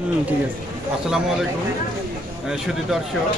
হুম ঠিক আছে। আসসালামু আলাইকুম। সুধী দর্শক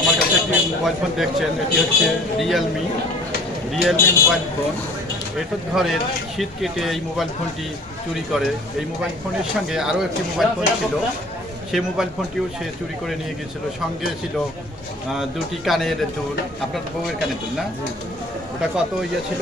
আমার কাছে একটি মোবাইল ফোন দেখছেন এটি হচ্ছে রিয়েলমি রিয়েলমি মোবাইল ফোন। এটা ঘরের শীত কেটে এই মোবাইল ফোনটি চুরি করে। এই মোবাইল ফোনের সঙ্গে আরও একটি মোবাইল ফোন ছিল। সেই মোবাইল ফোনটিও সে চুরি করে নিয়ে গিয়েছিল। সঙ্গে ছিল দুটি কানের দুল। আপনার বউয়ের কানের দুল না? ওটা কত ইয়ে ছিল?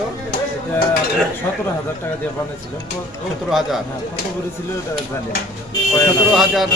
এটা সতেরো হাজার টাকা দিয়ে বানিয়েছিল। সতেরো হাজার? হ্যাঁ কত জানি সতেরো হাজার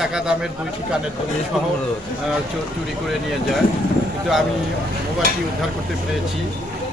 টাকা দামের দুইটি কানের সহ চোর করে নিয়ে যায়। কিন্তু আমি মোবাইলটি উদ্ধার করতে পেরেছি।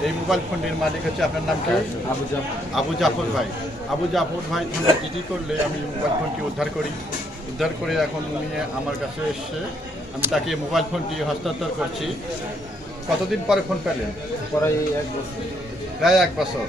এই মোবাইল ফোনটির মালিক হচ্ছে আপনার নাম কি? আবু জাফর। আবু জাফর ভাই। আবু জাফর ভাই থানা জিডি করলে আমি মোবাইল ফোনটি উদ্ধার করি। উদ্ধার করে এখন উনি আমার কাছে এসছে। আমি তাকে মোবাইল ফোনটি হস্তান্তর করছি। কতদিন পরে ফোন পেলেন? পরে এক বছর। প্রায় এক বছর।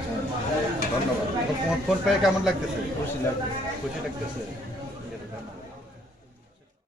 ধন্যবাদ। ফোন- ফোন পেয়ে কেমন লাগতেছে? খুশি লাগতেছে। খুশি লাগতেছে।